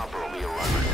chopper will be arriving.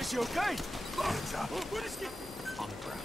Is he okay? What is he? On the ground.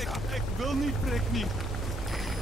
Ik, ik wil niet, prik.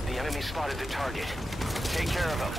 The enemy spotted the target. Take care of him.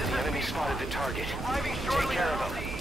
The enemy spotted the target. Take care of him.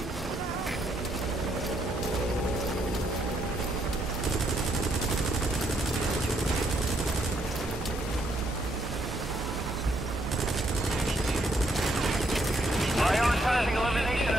Prioritizing elimination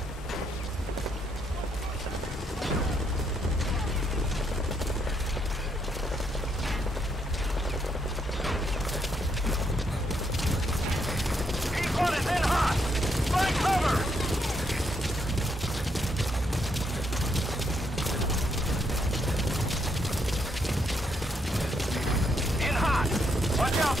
This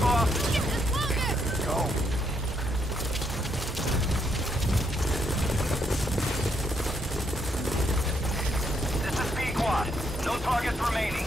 is Pequod. No targets remaining.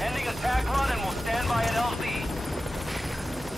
Ending attack run and we'll stand by at LZ.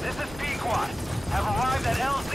This is Pequod. Have arrived at LZ.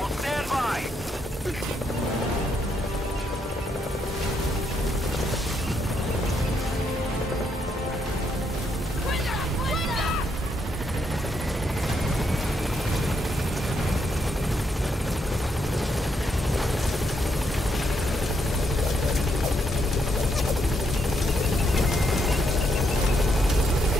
We'll stand by.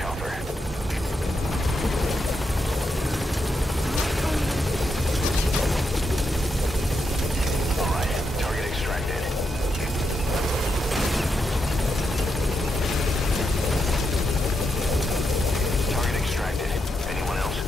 Chopper. Alright, target extracted. Target extracted. Anyone else?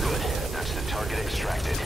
Good. That's the target extracted.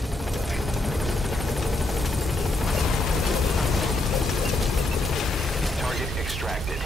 Target extracted.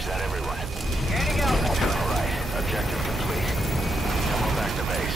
Is that everyone? Scanning out. Alright, objective complete. Come on back to base.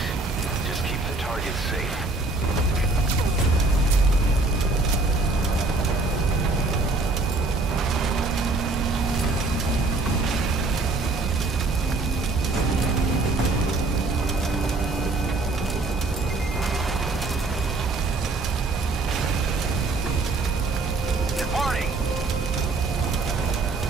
Just keep the target safe.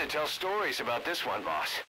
Gonna tell stories about this one, boss.